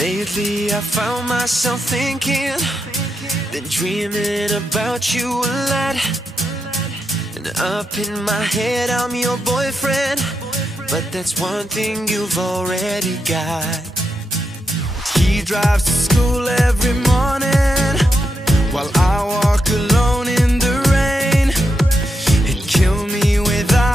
Lately I found myself thinking Been dreaming about you a lot. And up in my head I'm your boyfriend. But that's one thing you've already got. He drives to school every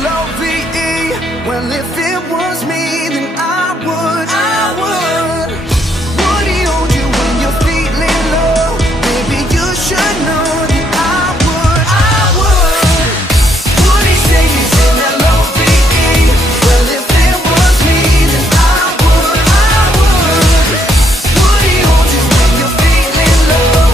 L-O-V-E Well, if it was me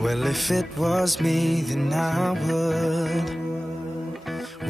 Well, if it was me, then I would.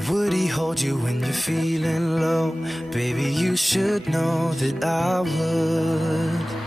Would he hold you when you're feeling low? Baby, you should know that I would.